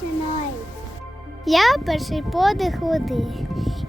починається. Я перший подих води.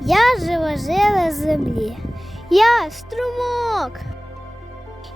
Я жива жила землі. Я струмок.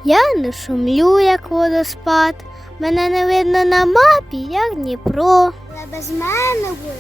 Я не шумлю, як водоспад. Мене не видно на мапі, як Дніпро. Але без мене були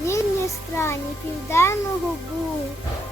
ні Дністра, ні Південного Бугу,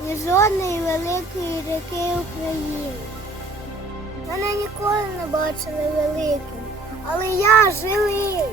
ні жодної великої ріки України. Мене ніколи не бачили великим, але я живий.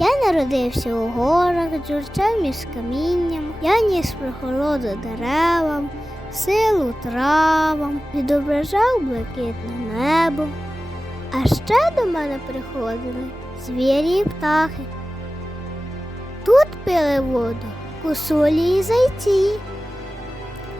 Я народився у горах, джурчав між камінням, я ніс прохолоду деревам, силу травам, відображав блакитне небо. А ще до мене приходили звірі і птахи. Тут пили воду косулі і зайці.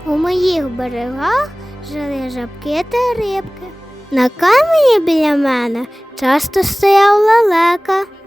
У моїх берегах жили жабки та рибки. На камені біля мене часто стояв лелека.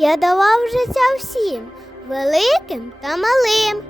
Я давав життя всім, великим та малим.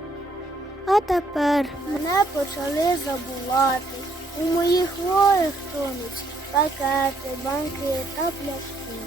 А тепер мене почали забувати. У моїх хворих тонуть пакети, банки та пляшки.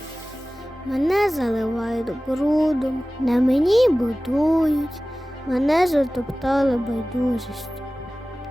Мене заливають брудом, на мені будують, мене затоптали байдужістю.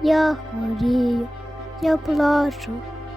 Я хворію, я плачу,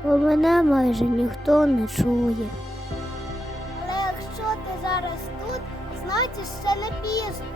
бо мене майже ніхто не чує. Тут, значить ще не пізно.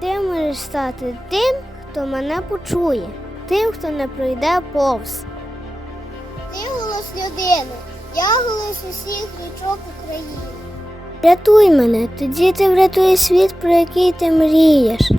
Ти можеш стати тим, хто мене почує, тим, хто не пройде повз. Ти голос людини, я голос усіх річок України. Рятуй мене, тоді ти врятуєш світ, про який ти мрієш.